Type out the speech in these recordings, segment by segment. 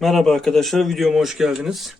Merhaba arkadaşlar, videoma hoş geldiniz.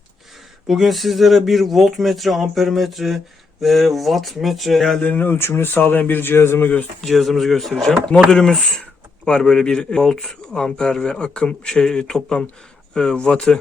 Bugün sizlere bir voltmetre, ampermetre ve wattmetre değerlerinin ölçümünü sağlayan bir cihazımı gö- cihazımızı göstereceğim. Modülümüz var böyle bir volt, amper ve akım şey toplam e, wattı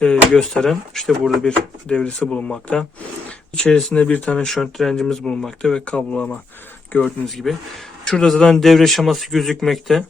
e, gösteren. İşte burada bir devresi bulunmakta. İçerisinde bir tane şönt direncimiz bulunmakta ve kablolama gördüğünüz gibi. Şurada zaten devre şeması gözükmekte.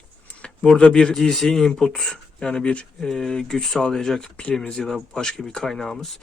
Burada bir DC input yani bir e, güç sağlayacak pilimiz ya da başka bir kaynağımız.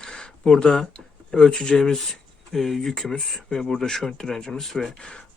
Burada ölçeceğimiz e, yükümüz ve burada şönt direncimiz ve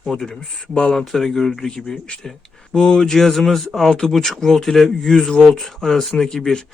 modülümüz. Bağlantılara görüldüğü gibi işte bu cihazımız 6.5 volt ile 100 volt arasındaki bir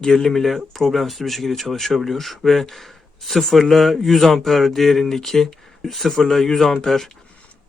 gerilim ile problemsiz bir şekilde çalışabiliyor ve 0 ile 100 amper değerindeki 0 ile 100 amper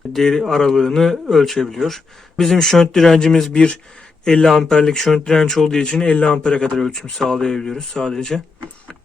değeri aralığını ölçebiliyor. Bizim şönt direncimiz bir 50 amperlik şönt direnç olduğu için 50 ampere kadar ölçüm sağlayabiliyoruz sadece.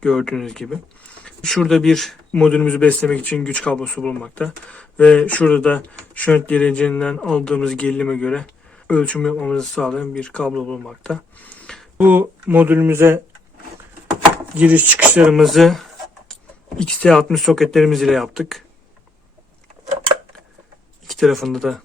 Gördüğünüz gibi. Şurada bir modülümüzü beslemek için güç kablosu bulunmakta. Ve şurada da şönt direncinden aldığımız gerilime göre ölçüm yapmamızı sağlayan bir kablo bulunmakta. Bu modülümüze giriş çıkışlarımızı XT60 soketlerimiz ile yaptık. İki tarafında da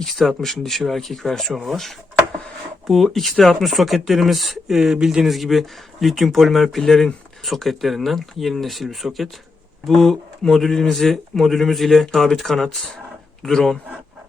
XT60'ın dişi ve erkek versiyonu var. Bu XT60 soketlerimiz e, bildiğiniz gibi lityum polimer pillerin soketlerinden yeni nesil bir soket. Bu modülümüzü modülümüz ile sabit kanat, drone,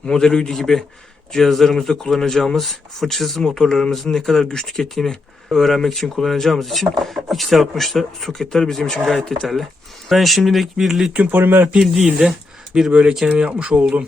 model uydu gibi cihazlarımızda kullanacağımız fırçasız motorlarımızın ne kadar güç tükettiğini öğrenmek için kullanacağımız için XT60'da soketler bizim için gayet yeterli. Ben şimdilik bir lityum polimer pil değil de bir böyle kendi yapmış olduğum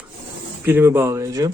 pilimi bağlayacağım.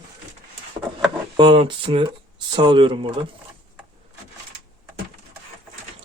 Bağlantısını sağlıyorum buradan.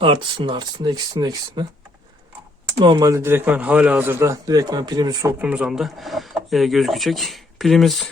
Artısını artısını eksisini eksisini. Normalde direktmen hala hazırda direktmen pilimizi soktuğumuz anda e, gözükecek. Pilimiz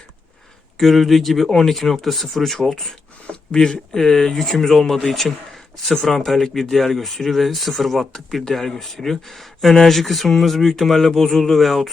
görüldüğü gibi 12.03 volt. Bir e, yükümüz olmadığı için 0 amperlik bir değer gösteriyor ve 0 wattlık bir değer gösteriyor. Enerji kısmımız büyük ihtimalle bozuldu veyahut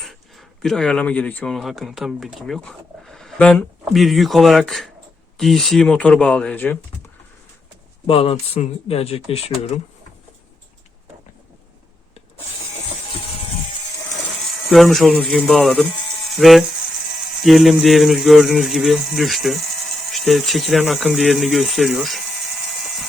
bir ayarlama gerekiyor. Onun hakkında tam bir bilgim yok. Ben bir yük olarak DC motor bağlayacağım. Bağlantısını gerçekleştiriyorum. Görmüş olduğunuz gibi bağladım ve gerilim değerimiz gördüğünüz gibi düştü. İşte çekilen akım değerini gösteriyor.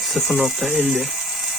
0.50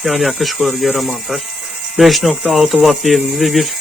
yani yaklaşık olarak yarım amper. 5.6 watt değerinde de bir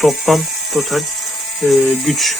toplam total e, güç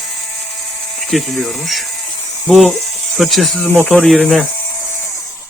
tüketiliyormuş. Bu fırçasız motor yerine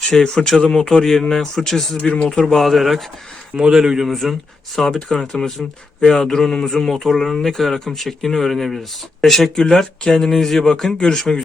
şey fırçalı motor yerine fırçasız bir motor bağlayarak model uydumuzun, sabit kanatımızın veya drone'umuzun motorlarının ne kadar akım çektiğini öğrenebiliriz. Teşekkürler. Kendinize iyi bakın. Görüşmek üzere.